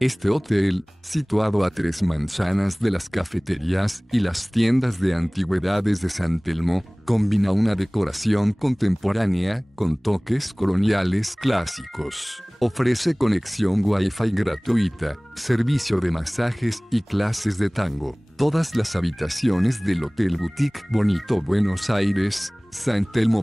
Este hotel, situado a tres manzanas de las cafeterías y las tiendas de antigüedades de San Telmo, combina una decoración contemporánea con toques coloniales clásicos. Ofrece conexión Wi-Fi gratuita, servicio de masajes y clases de tango. Todas las habitaciones del Hotel Boutique Bonito Buenos Aires, San Telmo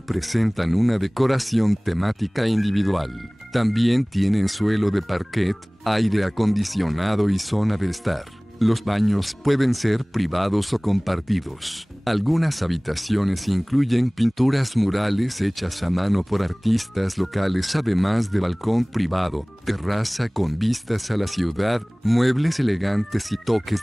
presentan una decoración temática individual. También tienen suelo de parquet, aire acondicionado y zona de estar. Los baños pueden ser privados o compartidos. Algunas habitaciones incluyen pinturas murales hechas a mano por artistas locales además de balcón privado, terraza con vistas a la ciudad, muebles elegantes y toques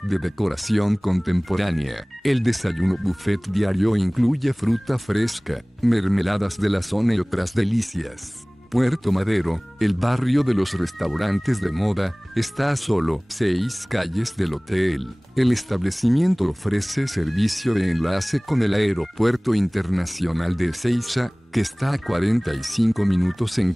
de decoración contemporánea. El desayuno buffet diario incluye fruta fresca, mermeladas de la zona y otras delicias. Puerto Madero, el barrio de los restaurantes de moda, está a solo seis calles del hotel. El establecimiento ofrece servicio de enlace con el Aeropuerto Internacional de Ezeiza, que está a 45 minutos en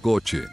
coche.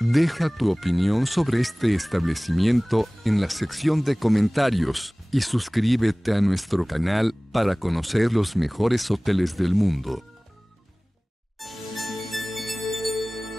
Deja tu opinión sobre este establecimiento en la sección de comentarios y suscríbete a nuestro canal para conocer los mejores hoteles del mundo.